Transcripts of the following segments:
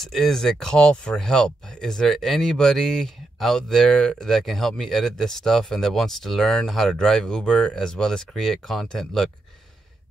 This is a call for help. Is there anybody out there that can help me edit this stuff and that wants to learn how to drive Uber as well as create content? Look,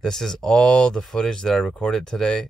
this is all the footage that I recorded today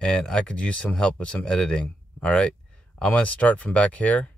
and I could use some help with some editing. All right. I'm to start from back here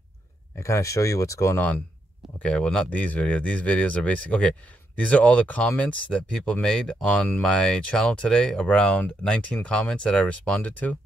and kind of show you what's going on. Okay. Well, not these videos. These videos are basic. Okay. These are all the comments that people made on my channel today, around 19 comments that I responded to.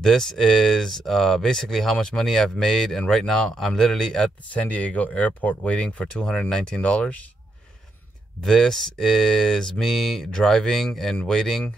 This is uh, basically how much money I've made. And right now, I'm literally at San Diego airport waiting for $219. This is me driving and waiting.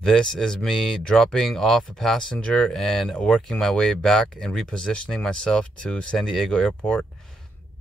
This is me dropping off a passenger and working my way back and repositioning myself to San Diego airport.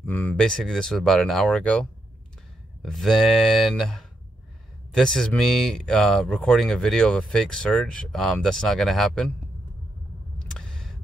Mm, basically, this was about an hour ago. Then this is me uh, recording a video of a fake surge. Um, that's not going to happen.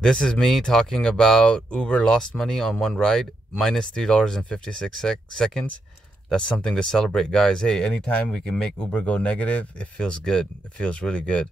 This is me talking about Uber lost money on one ride, minus $3.56 sec- seconds. That's something to celebrate, guys. Hey, anytime we can make Uber go negative, it feels good. It feels really good.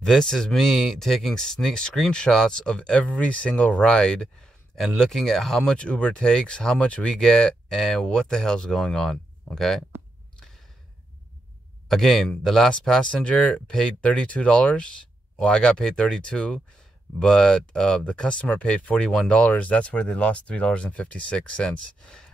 This is me taking sneak screenshots of every single ride and looking at how much Uber takes, how much we get, and what the hell's going on. Okay. Again, the last passenger paid $32. Well, I got paid 32 but uh, the customer paid $41. That's where they lost $3.56.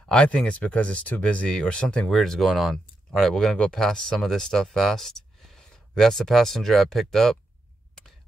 I think it's because it's too busy or something weird is going on. All right, we're going to go past some of this stuff fast. That's the passenger I picked up.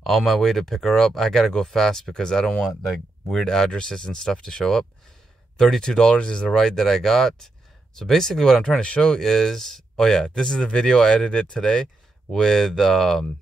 On my way to pick her up, I got to go fast because I don't want like weird addresses and stuff to show up. $32 is the ride that I got. So basically what I'm trying to show is, oh yeah, this is the video I edited today with um,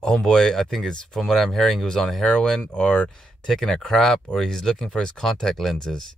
homeboy. I think is from what I'm hearing, he was on heroin or taking a crap or he's looking for his contact lenses.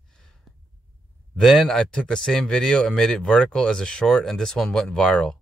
Then I took the same video and made it vertical as a short and this one went viral.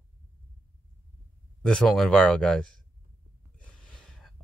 This one went viral, guys.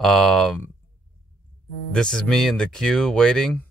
Um, this is me in the queue waiting.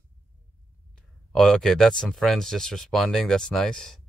Oh, okay. That's some friends just responding. That's nice.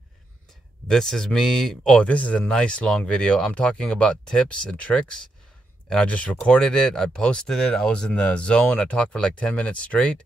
This is me. Oh, this is a nice long video. I'm talking about tips and tricks. And I just recorded it. I posted it. I was in the zone. I talked for like 10 minutes straight.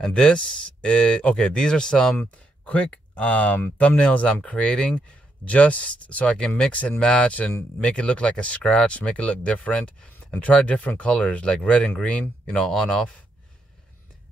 And this is, okay, these are some quick um, thumbnails I'm creating just so I can mix and match and make it look like a scratch, make it look different, and try different colors like red and green, you know, on off.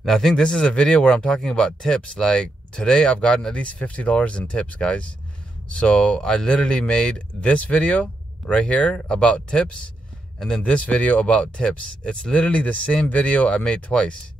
Now, I think this is a video where I'm talking about tips. Like today, I've gotten at least $50 in tips, guys. So I literally made this video right here about tips and then this video about tips. It's literally the same video I made twice.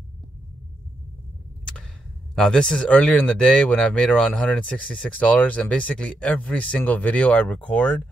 Now this is earlier in the day when I've made around $166 and basically every single video I record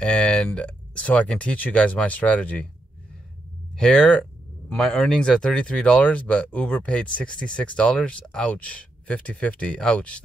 and so I can teach you guys my strategy. Here, my earnings are $33, but Uber paid $66. Ouch. 50-50. Ouch.